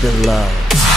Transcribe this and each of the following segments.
the love.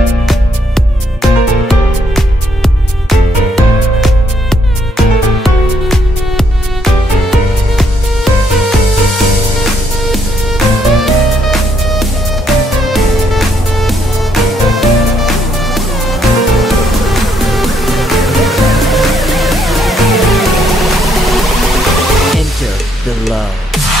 The love.